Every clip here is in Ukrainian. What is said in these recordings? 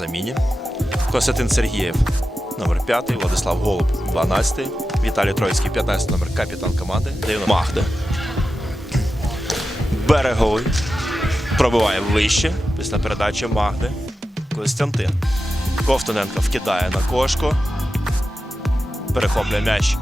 заміні. Костянтин Сергієв, номер 5, Владислав Голуб, 12, Віталій Троїцький, 15 номер, капітан команди. Дивно Махда. Береговий. Пробиває вище. Після передачі Магди. Костянтин. Ковтоненко вкидає на кошку. Перехоплює м'яч.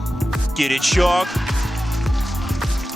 Кірічок.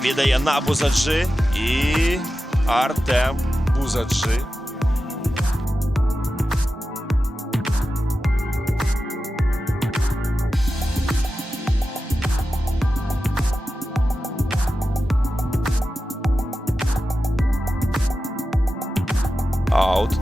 Віддає на Бузаджи. І Артем Бузаджи.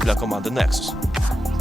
Для команди Nexus.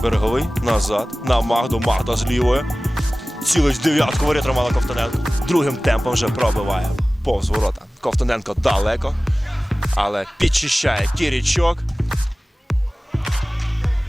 Береговий назад. На Магду. Магда з лівої. Цілить дев'ятку воріт Романа Ковтоненко. Другим темпом вже пробиває повз ворота. Ковтоненко далеко. Але підчищає кірічок.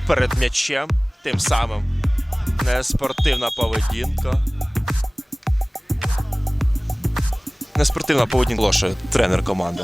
Перед м'ячем. Тим самим неспортивна поведінка. Неспортивна поведінка лошує тренер команди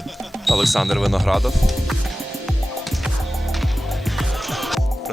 Олександр Виноградов.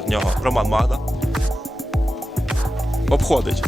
Нього Роман Магда. Обходить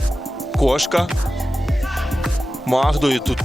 кошка. Магдою тут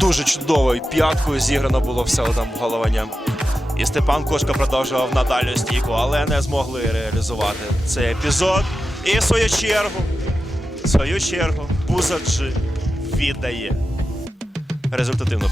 дуже чудовою п'яткою зіграно було все одним голованням. І Степан Кошка продовжував на дальню стійку, але не змогли реалізувати цей епізод. І в свою чергу, в свою чергу, Бузаджи віддає результативну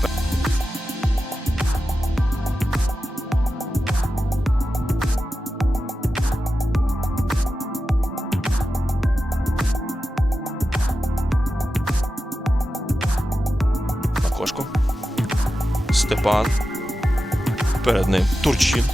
Степан. Перед ним Турчин.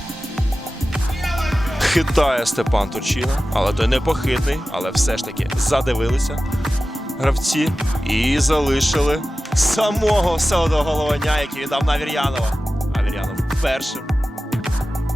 Хитає Степан Турчина, але той непохитний, але все ж таки задивилися гравці і залишили самого Селодого головання, який віддав на Вір'янова. А Вір'янов першим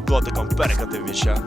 дотиком перекатив м'яча.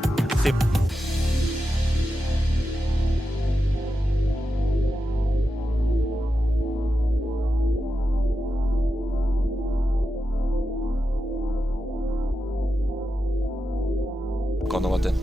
Виконувати.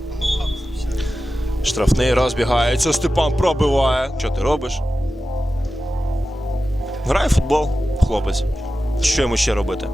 Штрафний розбігається. Степан пробиває. Що ти робиш? Грає футбол, хлопець. Що йому ще робити?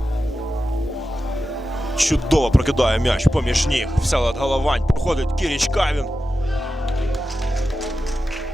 Чудово прокидає м'яч поміж ніг. Всеволод Головань проходить Кіріч Кавін.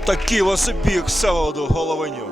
Такий лосибіг Всеволоду Голованю.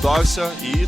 Удався і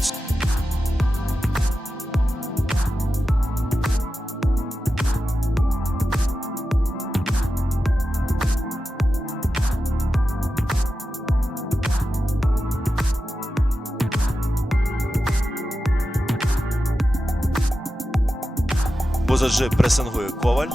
Бузаджи пресингує Коваль.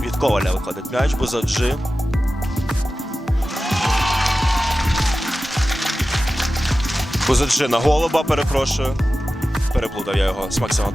Від Коваля виходить м'яч. Бузаджи. Бузаджи на голуба, перепрошую. Переплутав я його з Максимом.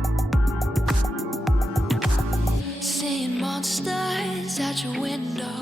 Out your window.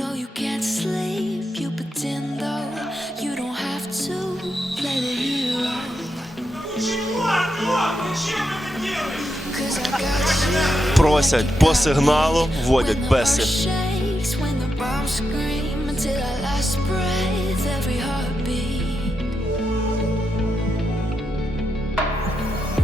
No, you can't sleep. You pretend Просять по сигналу, вводять без.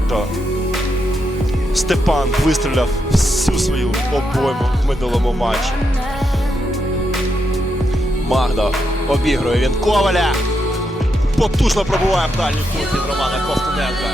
То Степан вистріляв всю свою обойму в минулому матчі. Магда обігрує він Коваля. Потужно пробуває в дальній кут від Романа Ковтуненка.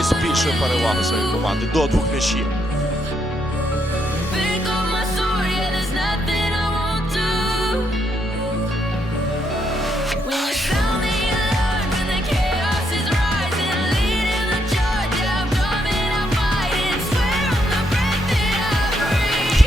І збільшує перевагу своєї команди до двох м'ячів.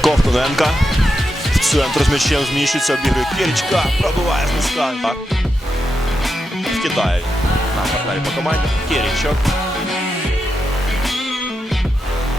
Ковтуненка. Центр з м'ячем зміщується, обігрує Кірічка, пробиває з носка. Вкидає на партнері по команді. Кірічок.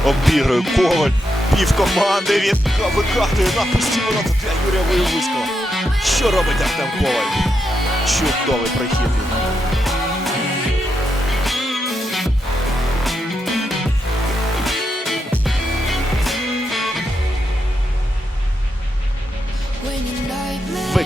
Обігрує Коваль. Пів команди він викатує на пусті ворота для Юрія Воєвузького. Що робить Артем Коваль? Чудовий прихід.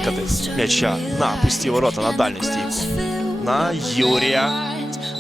Від викатив м'яча на пусті ворота на дальню стійку. На Юрія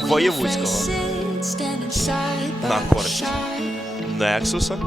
Воєвудського. На користь Нексуса.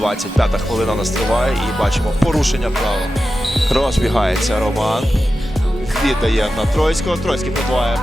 25-та хвилина нас триває і бачимо порушення правил. Розбігається Роман. Віддає на Тройського. Тройський подває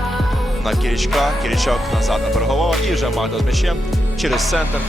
на Кірічка. Кірічок назад на Берегового. І вже Магда з м'ячем через центр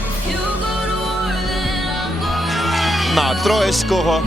на Троїцького.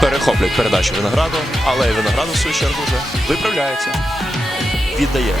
Перехоплюють передачу винограду, але винограду в свою чергу вже виправляється. Віддає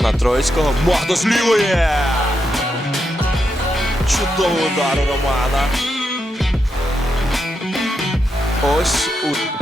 на Троїцького. Магда з! Чудовий удар Романа. Ось у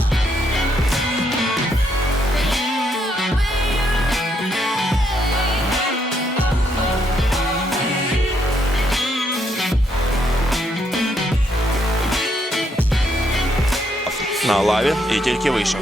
лаві і тільки вийшов.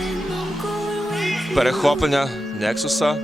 Перехоплення Нексуса.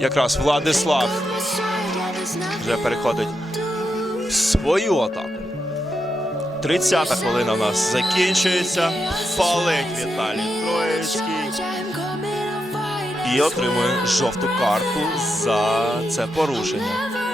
Якраз Владислав вже переходить в свою атаку. 30-та хвилина у нас закінчується. Палить Віталій Троїцький і отримує жовту картку за це порушення.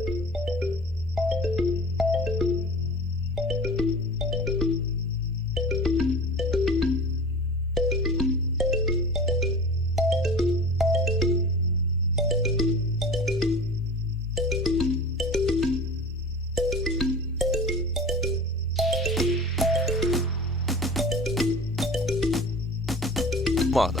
Магда.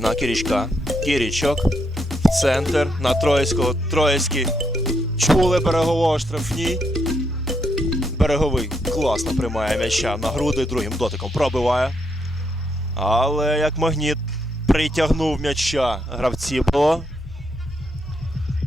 На Кірічка. Кірічок. Центр. На Троїцького. Троїцький. Чули берегового штрафній. Береговий класно приймає м'яча на груди, другим дотиком пробиває. Але як магніт притягнув м'яча гравці було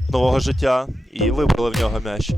нового життя і вибрали в нього м'яч.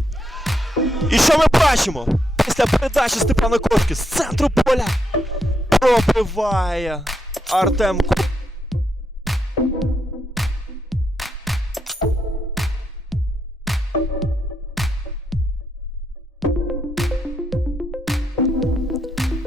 І що ми бачимо? Після передачі Степана Кошки з центру поля пробиває Артем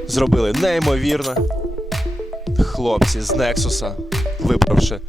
Зробили неймовірно. Хлопці з Нексуса, вибравши,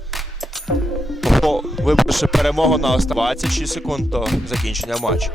вибравши перемогу на оста- 26 секунд до закінчення матчу.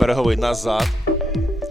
Береговий назад.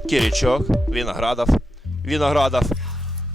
Кірічок, Віноградов. Віноградов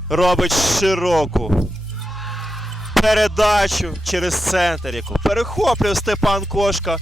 робить широку передачу через центр, яку перехоплює Степан Кошка.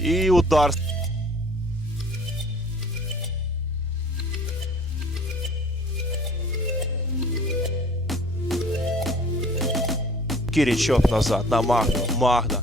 І удар. Кірічок назад на Магду. Магда.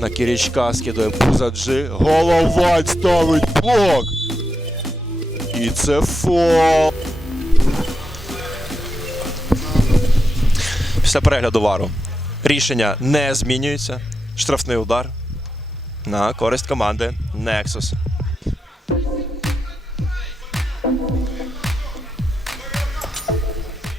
На Кірічка скидує Бузаджи. Головань ставить блок. І це фол. Після перегляду вару рішення не змінюється. Штрафний удар на користь команди Nexus.